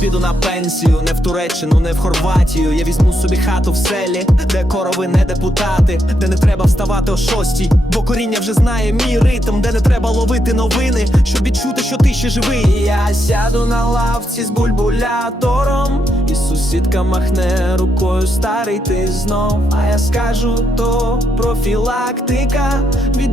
піду на пенсію, не в Туреччину, не в Хорватію. Я візьму собі хату в селі, де корови не депутати, де не треба вставати о шостій, бо коріння вже знає мій ритм, де не треба ловити новини, щоб відчути, що ти ще живий. Я сяду на лавці з бульбулятором, і сусідка махне рукою старий ти знов. А я скажу то профілактика від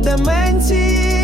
деменції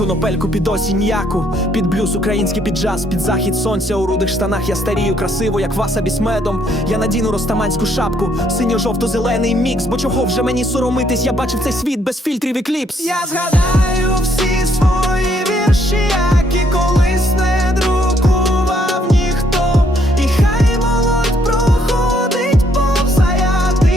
конопельку, під осінь яку, під блюз український під джаз, під захід сонця у рудих штанах я старію красиво, як васабі з медом. Я надіну ростаманську шапку, синьо-жовто-зелений мікс. Бо чого вже мені соромитись? Я бачив цей світ без фільтрів і кліпс. Я згадаю всі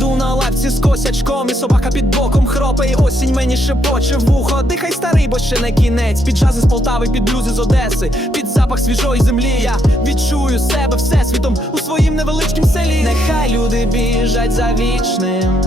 сяду на лапці з косячком, і собака під боком хропе, і осінь мені шепоче вухо. Дихай старий, бо ще не кінець. Під джази з Полтави, під блюзи з Одеси, під запах свіжої землі. Я відчую себе всесвітом у своїм невеличкім селі. Нехай люди біжать за вічним.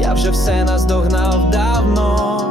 Я вже все наздогнав давно.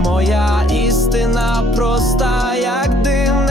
Моя істина проста, як дим,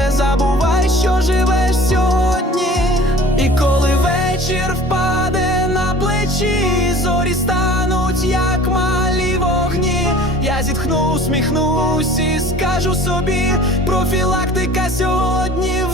зітхну, усміхнусь і скажу собі, профілактика сьогодні